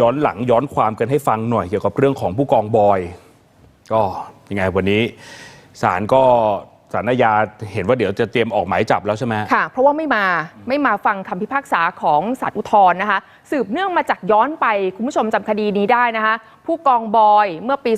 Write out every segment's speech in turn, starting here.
ย้อนหลังย้อนความกันให้ฟังหน่อยเกี่ยวกับเรื่องของผู้กองบอย ก็ยังไงวันนี้ศาลก็ศาลอาญาเห็นว่าเดี๋ยวจะเตรียมออกหมายจับแล้วใช่ไหมค่ะ เพราะว่าไม่มาไม่มาฟังคำพิพากษาของศาลอุทธรณ์นะคะ สืบเนื่องมาจากย้อนไป คุณผู้ชมจำคดีนี้ได้นะคะ ผู้กองบอยเมื่อปี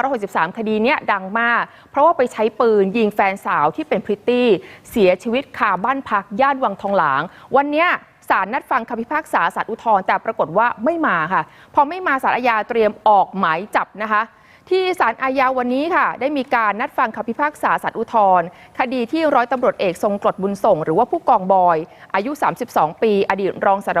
2563 คดีเนี้ยดังมาก เพราะว่าไปใช้ปืนยิงแฟนสาวที่เป็นพริตตี้ เสียชีวิตคาบ้านพักย่านวังทองหลาง วันเนี้ย ศาลนัดฟังคำพิพากษาศาลอุทธรณ์แต่ปรากฏว่าไม่มาค่ะ พอไม่มาศาลอาญาเตรียมออกหมายจับนะคะที่ศาลอาญาวันนี้ค่ะ ได้มีการนัดฟังคำพิพากษาสัตว์อุทธรคดีที่ร้อยตำรวจเอกทรงกรดบุญส่ง หรือว่าผู้กองบอย อายุ 32 ปี อดีตรองสาร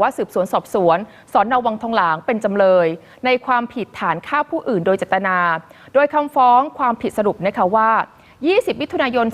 วัตรสืบสวนสอบสวนสอนนาวังทองหลางเป็นจำเลย ในความผิดฐานฆ่าผู้อื่นโดยเจตนา โดยคำฟ้องความผิดสรุปนะคะว่า 20 มิถุนายน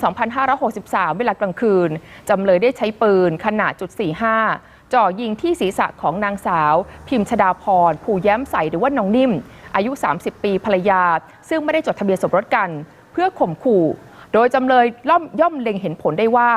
2563 เวลากลางคืน จำเลยได้ใช้ปืนขนาดจุด45 จ่อยิงที่ศีรษะของนางสาว พิมชดาพรผู้แย้มใสหรือว่าน้องนิ่ม อายุ 30 ปีภรรยา ซึ่งไม่ได้จดทะเบียนสมรสกัน เพื่อข่มขู่ โดยจำเลยย่อมย่อมเล็งเห็นผลได้ว่า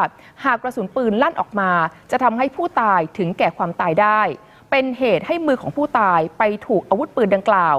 หากกระสุนปืนลั่นออกมา จะทำให้ผู้ตายถึงแก่ความตายได้ เป็นเหตุให้มือของผู้ตายไปถูกอาวุธปืนดังกล่าว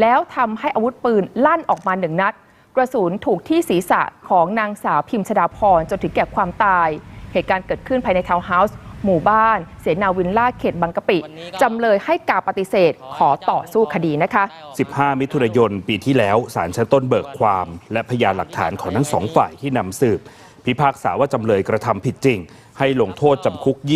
แล้วทำให้อาวุธปืนลั่นออกมาหนึ่งนัดกระสุนถูกที่ศีรษะของนางสาวพิมชดาพรจนถึงแก่ความตาย เหตุการณ์เกิดขึ้นภายในทาวน์เฮาส์ หมู่บ้าน เสนาวินล่าเขตบางกะปิจำเลยให้การปฏิเสธขอต่อสู้คดีนะคะ 15 มิถุนายนปีที่แล้วศาลชั้นต้นเบิกความ และพยานหลักฐานของทั้งสองฝ่ายที่นำสืบ พิพากษาว่าจำเลยกระทำผิดจริง ให้ลงโทษจำคุก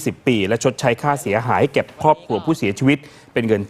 20 ปี และชดใช้ค่าเสียหายแก่ครอบครัวผู้เสียชีวิต เป็นเงิน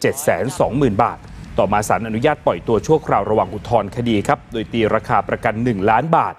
720,000 บาทต่อมาศาลอนุญาตปล่อยตัวชั่วคราวระหว่างอุทธรณ์คดีครับ โดยตีราคาประกัน 1 ล้านบาท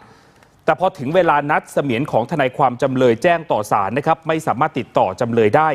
แต่พอถึงเวลานัดเสมียนของทนายความจำเลยแจ้งต่อศาลนะครับไม่สามารถติดต่อจำเลยได้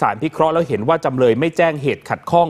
ศาลพิเคราะห์แล้วเห็นว่าจำเลยไม่แจ้งเหตุขัดข้อง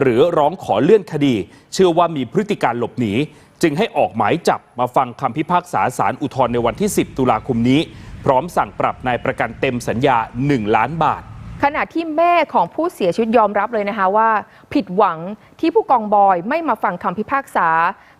หรือร้องขอเลื่อนคดี เชื่อว่ามีพฤติการหลบหนี จึงให้ออกหมายจับมาฟังคำพิพากษาศาลอุทธรณ์ในวันที่ 10 ตุลาคมนี้ พร้อมสั่งปรับนายประกันเต็มสัญญา 1 ล้านบาทขณะที่แม่ของผู้เสียชีวิตยอมรับเลยนะคะว่า ผิดหวังที่ผู้กองบอยไม่มาฟังคำพิพากษา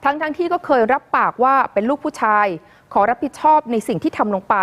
ทั้งทั้งๆที่ก็เคยรับปากว่าเป็นลูกผู้ชาย ขอรับผิดชอบในสิ่งที่ทำลงไป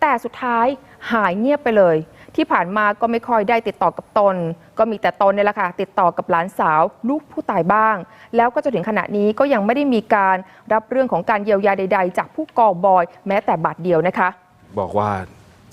แต่สุดท้ายหายเงียบไปเลย ที่ผ่านมาก็ไม่ค่อยได้ติดต่อกับตน ก็มีแต่ตนเนี่ยแหละค่ะติดต่อกับหลานสาว ลูกผู้ตายบ้าง แล้วก็จนถึงขณะนี้ก็ยังไม่ได้มีการรับเรื่องของการเยียวยาใด ๆ จากผู้กองบอย แม้แต่บาทเดียวนะคะ บอกว่า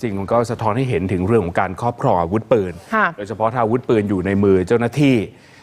จริงมันก็สะท้อนให้เห็นถึงเรื่องของการครอบครองอาวุธปืน ค่ะ โดยเฉพาะถ้าอาวุธปืนอยู่ในมือเจ้าหน้าที่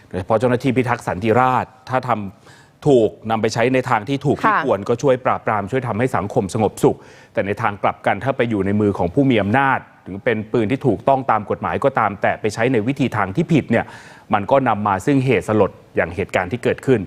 โดยเฉพาะเจ้าหน้าที่พิทักษ์สันติราษฎร์ถ้าทำ ถูกนำไปใช้ในทางที่ถูกที่ควรก็ช่วยปราบปรามช่วยทำให้สังคมสงบสุข แต่ในทางกลับกันถ้าไปอยู่ในมือของผู้มีอำนาจ ถึงเป็นปืนที่ถูกต้องตามกฎหมายก็ตาม แต่ไปใช้ในวิธีทางที่ผิดเนี่ยมันก็นำมาซึ่งเหตุสลดอย่างเหตุการณ์ที่เกิดขึ้น